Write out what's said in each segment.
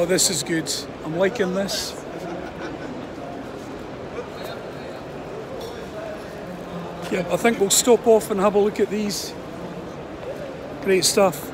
Oh, this is good. I'm liking this. Yeah, I think we'll stop off and have a look at these. Great stuff.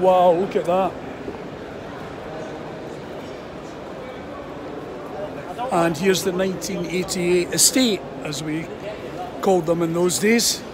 Wow, look at that. And here's the 1988 estate, as we called them in those days.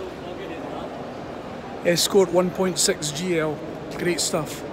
Escort 1.6 GL. Great stuff.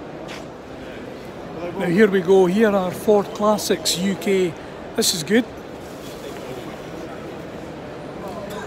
Now here we go. Here are Ford Classics UK. This is good.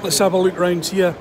Let's have a look round here.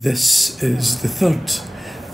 This is the third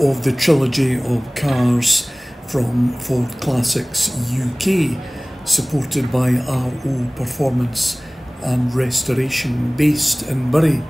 of the trilogy of cars from Ford Classics UK, supported by RO Performance and Restoration, based in Bury,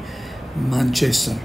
Manchester.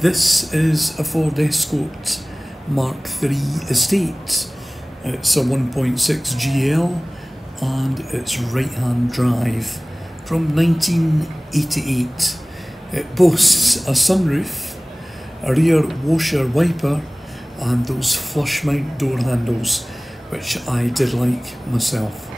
This is a Ford Escort Mark III Estate. It's a 1.6 GL and it's right hand drive from 1988. It boasts a sunroof, a rear washer wiper, and those flush mount door handles, which I did like myself.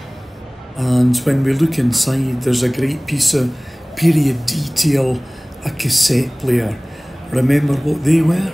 And when we look inside, there's a great piece of period detail, a cassette player. Remember what they were?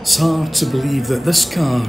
It's hard to believe that this car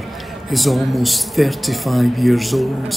is almost 35 years old.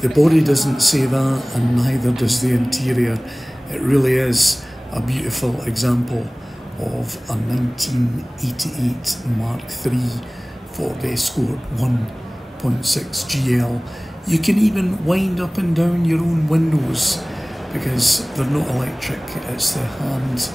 The body doesn't say that, and neither does the interior. It really is a beautiful example of a 1988 Mark III Ford Escort 1.6 GL. You can even wind up and down your own windows because they're not electric, it's the hand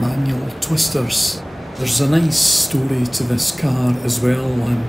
manual twisters. There's a nice story to this car as well. Um,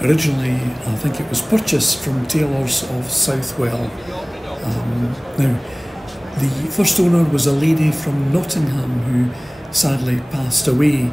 originally, I think it was purchased from Taylors of Southwell. Um, now, the first owner was a lady from Nottingham who sadly passed away.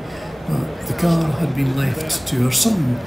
The car had been left to her son,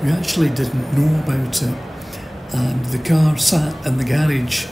who actually didn't know about it. And the car sat in the garage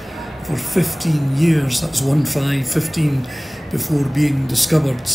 for 15 years, that's 1 5, 15, before being discovered.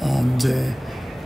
And uh,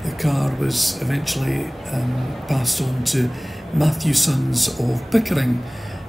the car was eventually um, passed on to Mathewsons of Pickering.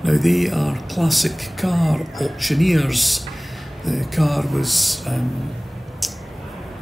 Now, they are classic car auctioneers the car was um,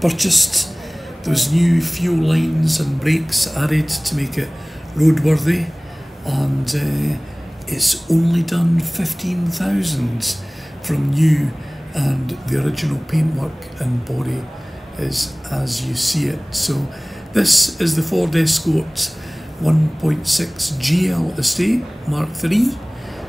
purchased. There was new fuel lines and brakes added to make it roadworthy, and uh, it's only done fifteen thousand from new, and the original paintwork and body is as you see it. So this is the Ford Escort 1.6 GL Estate Mark III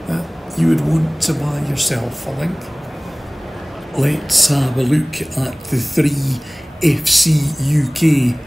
that uh, you would want to buy yourself, I think let's have a look at the three FC UK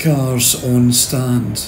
cars on stand.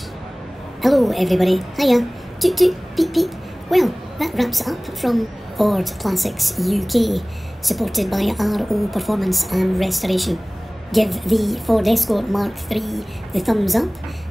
Hello everybody, hiya, toot toot, beep beep. Well, that wraps it up from Ford Classics UK, supported by RO Performance and Restoration. Give the Ford Escort Mark III the thumbs up,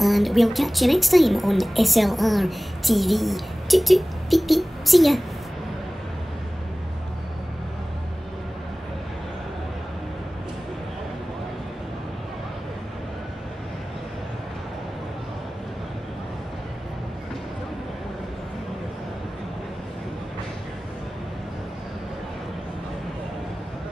and we'll catch you next time on SLR TV. Toot toot, beep beep, see ya.